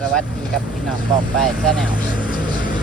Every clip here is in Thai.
สวัสดีครับพี่น้องบอกไปซะแนว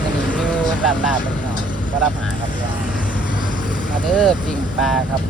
จะหนีอยู่ลาดลาดพี่น้องก็รับหาครับพี่น้องมาเด้อปิ่งปลาครับ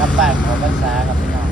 รับบ้านของภาษาครับพี่น้อง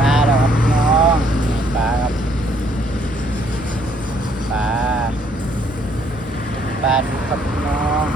ปลาแล้วครับพี่น้องปลาครับปลาปลาดูครับพี่น้อง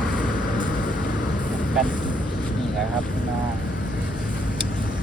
กันนี่แหละครับพี่น้อง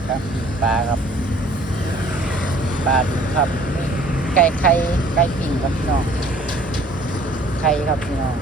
ครับปิ่งปลาครับ ปลาดูครับ ไก่ไข่ไก่ปิ่งครับพี่น้องไข่ครับพี่น้อง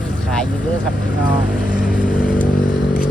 มีขายอยู่เด้วยครับพี่น้อง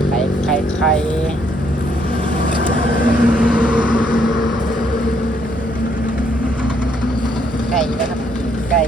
ไข่ไข่ไข่ไก่นะครับไก่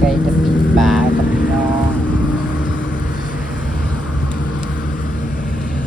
ไก่ จะปิ่งปลาครับพี่น้อง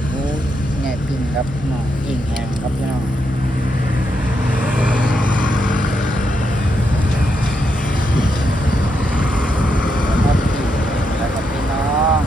โอ้ยไงปิ่งครับพี่น้องปิ่งแหงครับพี่น้อง ครับพี่แล้วก็พี่น้อง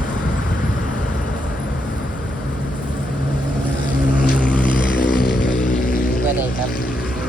ก็ได้ครับ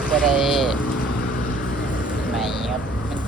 ก็ได้ใหม่ครับมัน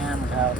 งาม ครับ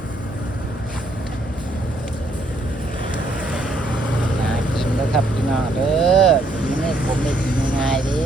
น่ากินแล้วครับพี่น้องเด้อกินไม่ผมได้กินง่ายๆดิ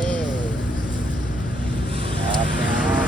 ครับพี่น้อง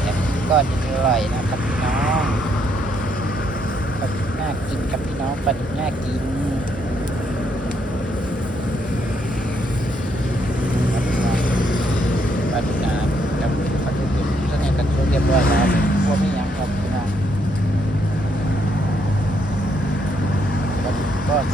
แต่ก็จะอร่อยนะครับพี่น้องปลาดุกน่ากินครับพี่น้องปลาดุกน่ากินครับพี่น้องปลาดุกนากับปลาดุกเป็นเสน่ห์กันตัวเรียบร้อยแล้วพวกไม่ยังครับพี่น้องปลาดุ ก็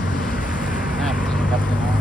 น่ากินครับพี่น้อง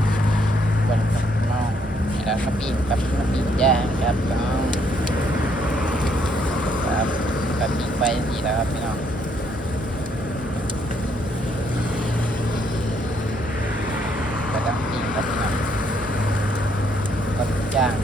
วันกับพี่น้องนี่แหละครับปิ้งกับน้ำปิ้งย่างครับพี่น้องครับกับปิ้งไปนี่แหละครับพี่น้องกระดังปีกครับพี่น้องก็ย่าง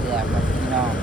เรียกกับพี่น้อง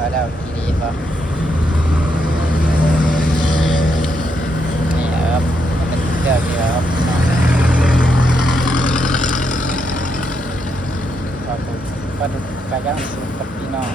ว่าแล้วทีนี้ ครับนี่ครับเป็นเจ้าเดียวครับพี่น้องปลาดุกปลาดุกไก่ย่างสูตรกับพี่น้อง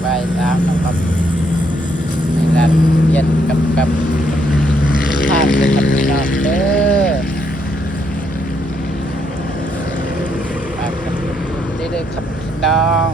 ใบายสามนะครับในร้านเย็นกับกับข้างเลยครับพี่น้องเด้อฝากกับได้เลยครับพี่ น้อง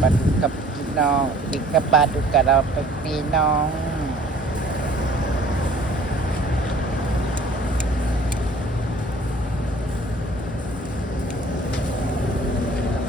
ปลาดุกับพี่น้องปิกกับปลาดุกกับเราเป็นพี่น้อง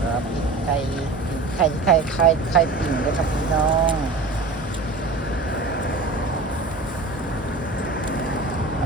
ครับไข่ไข่ไข่ไข่ไข่ปิ่งเลยครับพี่น้อง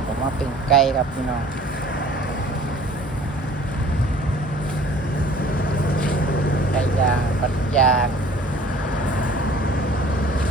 ผมว่าเป็นไก่ครับพี่น้อง ไก่ย่าปัดย่าง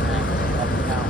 อ่าครับพี่น้อง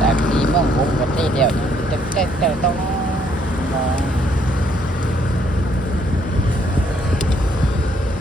จากที่เมืองผมประเทศเดียวนี่จะแต่แต่ต้องน้อง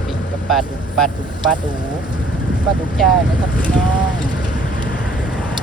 ปิ่งกับปลาดุกปลาดุกปลาดุกปลาดุกจ้านะครับพี่น้อง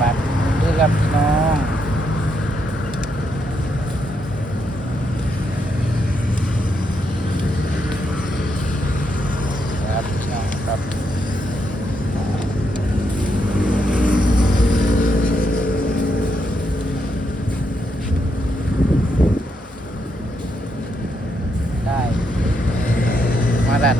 ปลาดุกด้วยครับพี่น้อง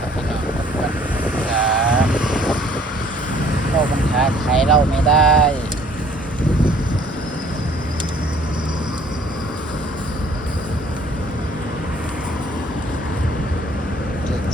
กับพี่น้องทุกคนครับโลกมันค้าขายเราไม่ได้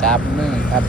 จับมือครับ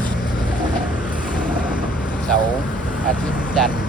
เสาร์อาทิตย์จันทร์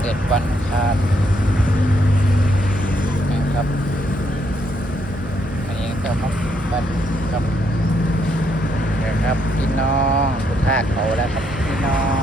เกิดวันคารนะครับอันนี้ก็ครับ นครับนะครับพี่น้องคุณท่าเขาแล้วครับพี่น้อง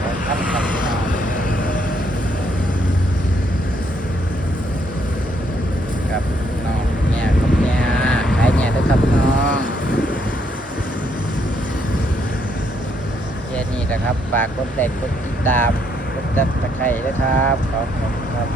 ขอทำครับพี่น้องครับน้องเนี่ยครับเนี่ยขายเนี่ยด้วยครับน้องแค่นี้นะครับฝากกดไลค์กดติดตามกดติดตะไคร้ด้วยครับขอบคุณครับ